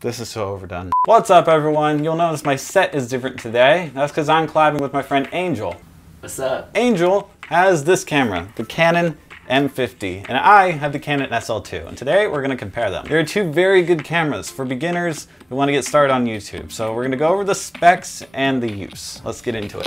This is so overdone. What's up everyone? You'll notice my set is different today. That's because I'm collabing with my friend Angel. What's up? Angel has this camera, the Canon M50, and I have the Canon SL2, and today we're gonna compare them. They're two very good cameras for beginners who wanna get started on YouTube. So we're gonna go over the specs and the use. Let's get into it.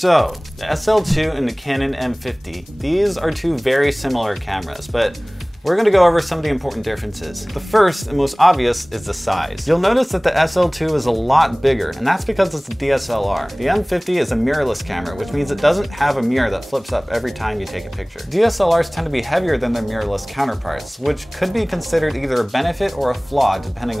So, the SL2 and the Canon M50, these are two very similar cameras, but we're gonna go over some of the important differences. The first and most obvious is the size. You'll notice that the SL2 is a lot bigger, and that's because it's a DSLR. The M50 is a mirrorless camera, which means it doesn't have a mirror that flips up every time you take a picture. DSLRs tend to be heavier than their mirrorless counterparts, which could be considered either a benefit or a flaw depending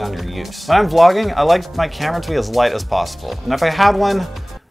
on your use. When I'm vlogging, I like my camera to be as light as possible, and if I had one,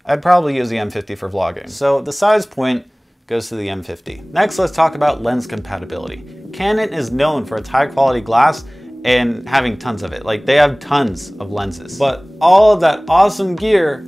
I'd probably use the M50 for vlogging. So the size point goes to the M50. Next, let's talk about lens compatibility. Canon is known for its high quality glass and having tons of it. Like they have tons of lenses, but all of that awesome gear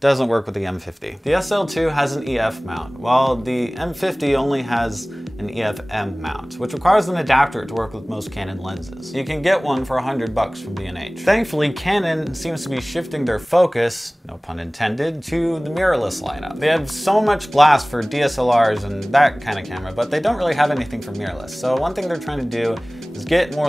doesn't work with the M50. The SL2 has an EF mount, while the M50 only has an EF-M mount, which requires an adapter to work with most Canon lenses. You can get one for 100 bucks from B&H. Thankfully, Canon seems to be shifting their focus, no pun intended, to the mirrorless lineup. They have so much glass for DSLRs and that kind of camera, but they don't really have anything for mirrorless. So one thing they're trying to do is get more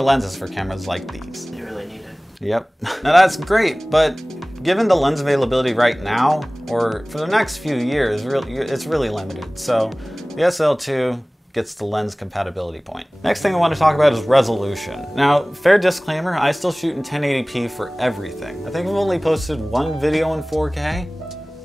lenses for cameras like these. You really need it. Yep. Now that's great, but given the lens availability right now, or for the next few years, it's really limited. So the SL2 gets the lens compatibility point. Next thing I want to talk about is resolution. Now, fair disclaimer, I still shoot in 1080p for everything. I think I've only posted one video in 4K,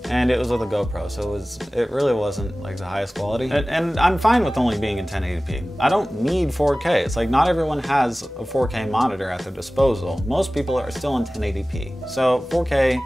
and it was with a GoPro, so it was it really wasn't like the highest quality. And, and, I'm fine with only being in 1080p. I don't need 4K. It's like not everyone has a 4K monitor at their disposal. Most people are still in 1080p. So 4K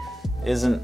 isn't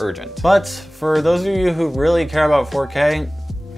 urgent. But for those of you who really care about 4K,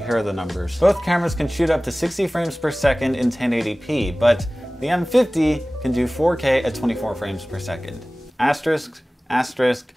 here are the numbers. Both cameras can shoot up to 60 frames per second in 1080p, but the M50 can do 4K at 24 frames per second. Asterisk, asterisk,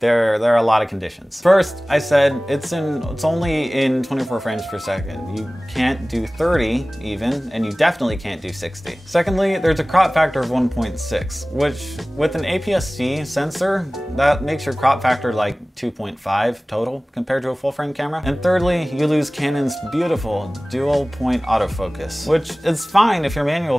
there, there are a lot of conditions. First, I said it's in it's only in 24 frames per second. You can't do 30 even, and you definitely can't do 60. Secondly, there's a crop factor of 1.6, which with an APS-C sensor, that makes your crop factor like 2.5 total compared to a full frame camera. And thirdly, you lose Canon's beautiful dual point autofocus, which is fine if you're manual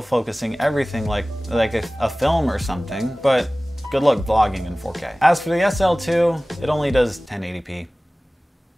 focusing everything like, like a, a film or something, but Good luck vlogging in 4K. As for the SL2, it only does 1080p.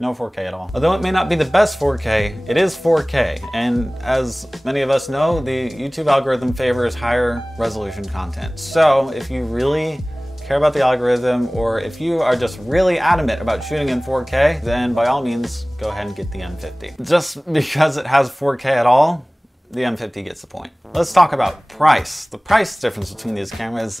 No 4K at all. Although it may not be the best 4K, it is 4K. And as many of us know, the YouTube algorithm favors higher resolution content. So if you really care about the algorithm or if you are just really adamant about shooting in 4K, then by all means, go ahead and get the M50. Just because it has 4K at all, the M50 gets the point. Let's talk about price. The price difference between these cameras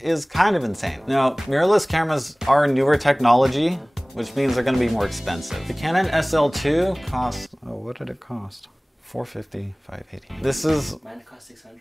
is kind of insane. Now, mirrorless cameras are newer technology, which means they're gonna be more expensive. The Canon SL2 costs, oh, what did it cost? 450, 580. This is... Mine cost 600.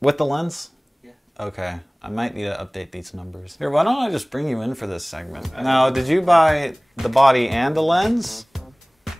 With the lens? Yeah. Okay, I might need to update these numbers. Here, why don't I just bring you in for this segment? Now, did you buy the body and the lens?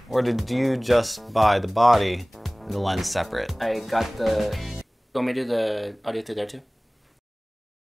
Or did you just buy the body the lens separate? I got the... You want me to do the audio through there too?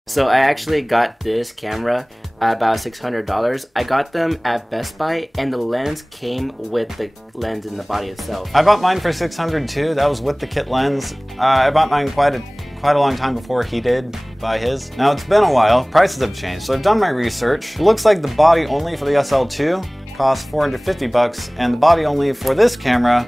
So I actually got this camera about $600. I got them at Best Buy and the lens came with the lens in the body itself. I bought mine for 600 too. That was with the kit lens. Uh, I bought mine quite a quite a long time before he did buy his. Now it's been a while, prices have changed, so I've done my research. It looks like the body only for the SL2 costs 450 bucks, and the body only for this camera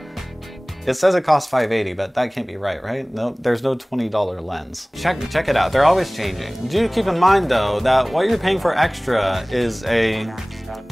it says it costs 580, but that can't be right, right? No, there's no $20 lens. Check, check it out, they're always changing. Do keep in mind though, that what you're paying for extra is a,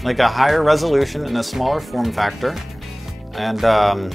like a higher resolution and a smaller form factor. And, um,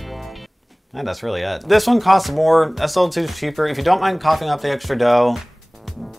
and that's really it. This one costs more, SL2 is cheaper. If you don't mind coughing up the extra dough,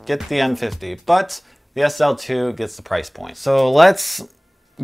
get the M50, but the SL2 gets the price point. So let's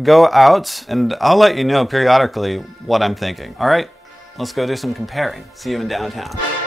go out and I'll let you know periodically what I'm thinking, all right? Let's go do some comparing. See you in downtown.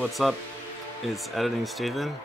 What's up? It's Editing Stephen,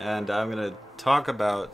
and I'm gonna talk about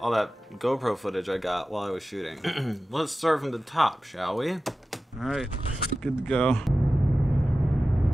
all that GoPro footage I got while I was shooting. Let's start from the top, shall we? Alright, good to go.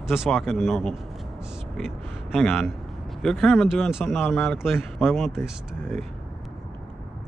Just walk a normal speed. Hang on. Your camera doing something automatically? Why won't they stay?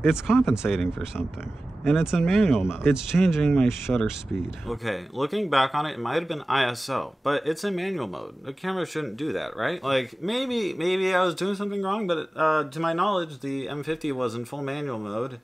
It's compensating for something and it's in manual mode. It's changing my shutter speed. Okay, looking back on it, it might have been ISO, but it's in manual mode. The camera shouldn't do that, right? Like, maybe maybe I was doing something wrong, but uh, to my knowledge, the M50 was in full manual mode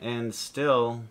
and still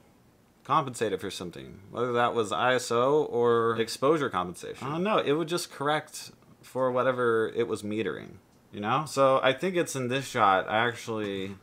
compensated for something. Whether that was ISO or exposure compensation. I don't know, it would just correct for whatever it was metering, you know? So I think it's in this shot, I actually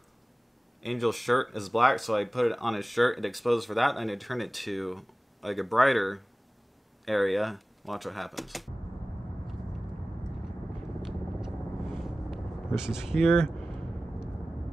Angel's shirt is black, so I put it on his shirt. It exposed for that, and I turn it to like a brighter area. Watch what happens. Versus here,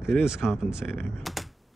it is compensating.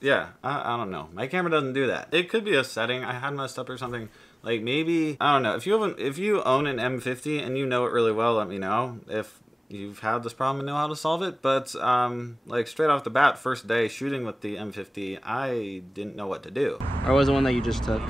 Yeah, I, I don't know. My camera doesn't do that. It could be a setting I had messed up or something. Like maybe I don't know. If you have an, if you own an M50 and you know it really well, let me know. If you've had this problem and know how to solve it. But um, like straight off the bat, first day shooting with the M50, I didn't know what to do. Or was the one that you just took?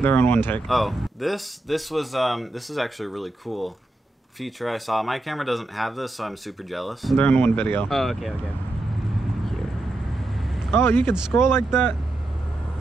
They're on one take. Oh, this this was um, this is actually really cool feature I saw. My camera doesn't have this, so I'm super jealous. They're in one video. Oh, okay, okay. Here. Oh, you can scroll like that?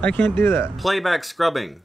I can't do that. Playback scrubbing.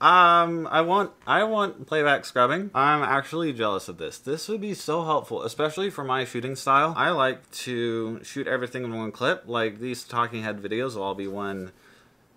Um, I want I want playback scrubbing. I'm actually jealous of this. This would be so helpful, especially for my shooting style. I like to shoot everything in one clip. Like these talking head videos will all be one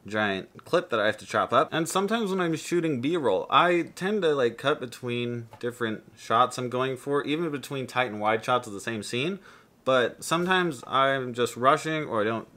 giant clip that I have to chop up. And sometimes when I'm shooting B-roll, I tend to like cut between different shots I'm going for, even between tight and wide shots of the same scene. But sometimes I'm just rushing or I don't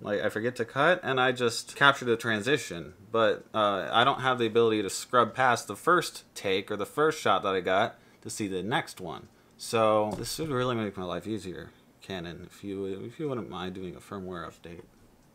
like I forget to cut and I just capture the transition. But uh, I don't have the ability to scrub past the first take or the first shot that I got to see the next one. So this would really make my life easier, Canon. If you if you wouldn't mind doing a firmware update,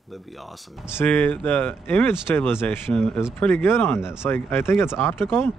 that'd be awesome. See, the image stabilization is pretty good on this. Like I think it's optical.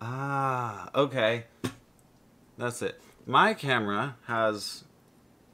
Ah, okay. That's it. My camera has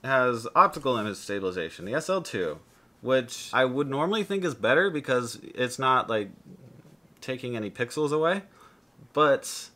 has optical image stabilization, the SL2, which I would normally think is better because it's not like taking any pixels away. But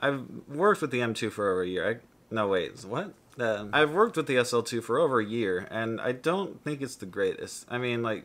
I've worked with the M2 for over a year. I, no, wait, what? Uh, I've worked with the SL2 for over a year, and I don't think it's the greatest. I mean, like,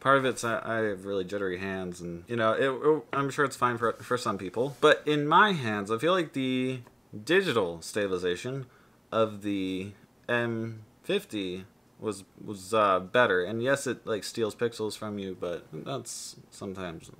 part of it's I, I have really jittery hands, and you know, it, it, I'm sure it's fine for for some people. But in my hands, I feel like the digital stabilization of the M50 was was uh, better. And yes, it like steals pixels from you, but that's sometimes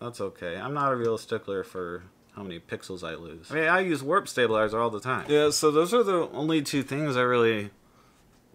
that's okay. I'm not a real stickler for how many pixels I lose. I mean, I use warp stabilizer all the time. Yeah, so those are the only two things I really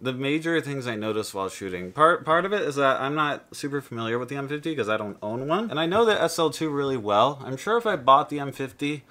the major things I notice while shooting. Part part of it is that I'm not super familiar with the M50 because I don't own one, and I know the SL2 really well. I'm sure if I bought the M50,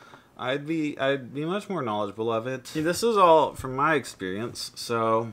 I'd be I'd be much more knowledgeable of it. See, this is all from my experience, so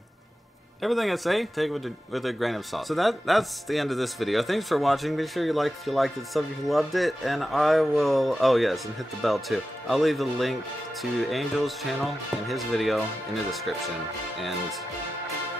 everything I say, take it with a, with a grain of salt. So that that's the end of this video. Thanks for watching. Make sure you like if you liked it, sub if you loved it, and I will. Oh yes, and hit the bell too. I'll leave the link to Angel's channel and his video in the description and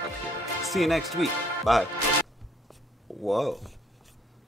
up here. See you next week. Bye. Whoa.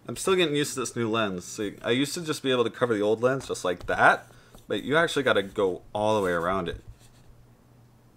I'm still getting used to this new lens. See, I used to just be able to cover the old lens just like that. But you actually got to go all the way around it.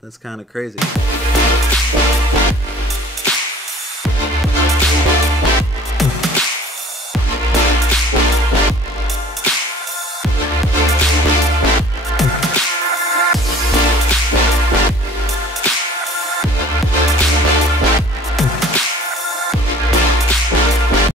That's kind of crazy.